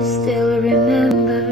still remember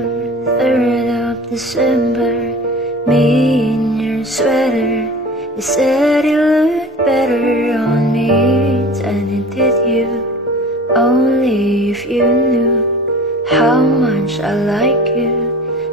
3rd of December. Me in your sweater. You said it looked better on me than it did you. Only if you knew how much I like you.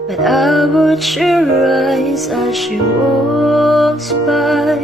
But I watch your eyes as she walks by.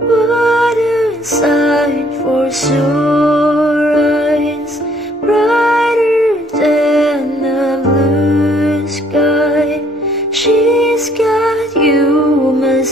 Water inside for sore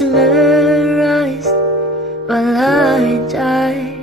mesmerized While I die.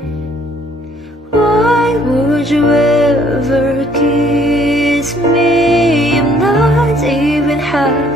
Why would you ever kiss me? I'm not even half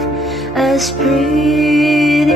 as pretty.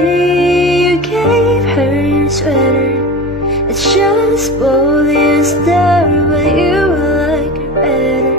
You gave her your sweater. It's just polyester But you like it better.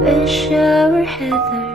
Wish I were Heather